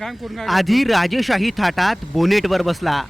करून आधी राजेशाही थाटात बोनेटवर बसला.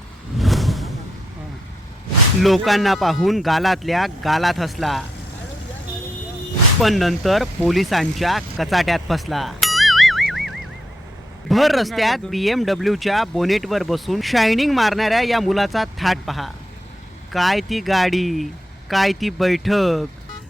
लोकांना पाहून गालातल्या गालात हसला. पण नंतर पोलिसांच्या कचाट्यात फसला. भर रस्त्यात बीएमडब्ल्यूच्या बोनेटवर बसून शायनिंग मारणाऱ्या या मुलाचा थाट पहा. काय ती गाडी काय ती बैठक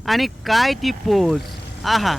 आणि काय ती पोज. आहा.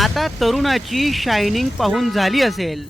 आता तरुणाची शायनिंग पाहून झाली असेल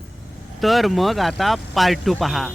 तर मग आता पार्ट टू पहा.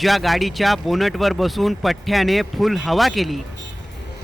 ज्या गाडीच्या बोनटवर बसून पठ्ठ्याने फुल हवा केली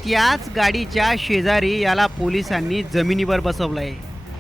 त्याच गाडीच्या शेजारी याला पोलिसांनी जमिनीवर बसवलंय.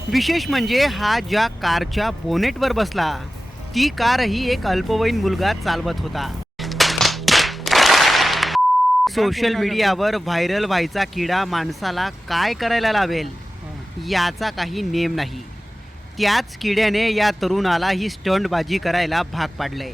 विशेष म्हणजे हा ज्या कारच्या बोनेटवर बसला ती कारही एक अल्पवयीन मुलगा चालवत होता. सोशल मीडियावर व्हायरल व्हायचा किडा माणसाला काय करायला लावेल याचा काही नेम नाही. त्याच किड्याने या तरुणाला ही स्टंटबाजी करायला भाग पाडलंय.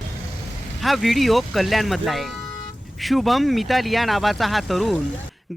हा व्हिडिओ कल्याणमधला आहे. शुभम मितालिया नावाचा हा तरुण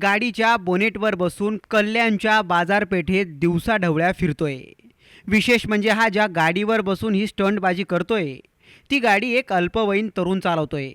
गाडीच्या बोनेटवर बसून कल्याणच्या बाजारपेठेत दिवसा ढवळ्या फिरतोय. विशेष म्हणजे हा ज्या गाडीवर बसून ही स्टंटबाजी करतोय ती गाडी एक अल्पवयीन तरुण चालवतोय.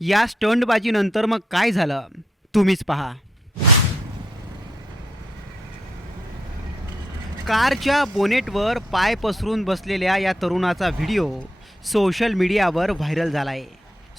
या स्टंटबाजीनंतर मग काय झालं? तुम्हीच पहा. कारच्या बोनेटवर पाय पसरून बसलेल्या या तरुणाचा व्हिडिओ सोशल मीडियावर व्हायरल झाला आहे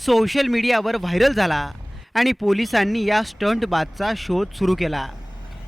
सोशल मीडियावर व्हायरल झाला आणि पोलिसांनी या स्टंटबाजचा शोध सुरू केला.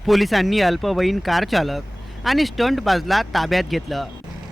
पोलिसांनी अल्पवयीन कार चालक आणि स्टंटबाजला ताब्यात घेतलं.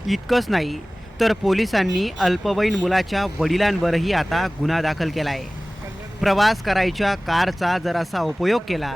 इतकंच नाही तर पोलिसांनी अल्पवयीन मुलाच्या वडिलांवरही आता गुन्हा दाखल केला आहे प्रवास करायच्या कारचा जरासा उपयोग केला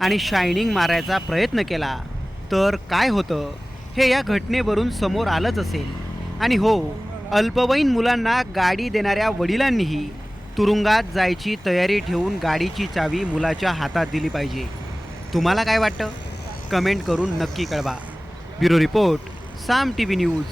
आणि शायनिंग मारायचा प्रयत्न केला. तर काय होतं? हे या घटनेवरून समोर आलंच असेल. आणि हो अल्पवयीन मुलांना गाडी देणाऱ्या वडिलांनीही तुरुंगात जायची तयारी ठेवून गाडीची चावी मुलाच्या हातात दिली पाहिजे. तुम्हाला काय वाटतं? कमेंट करून नक्की कळवा. Bureau report Saam T V news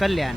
Kalyan.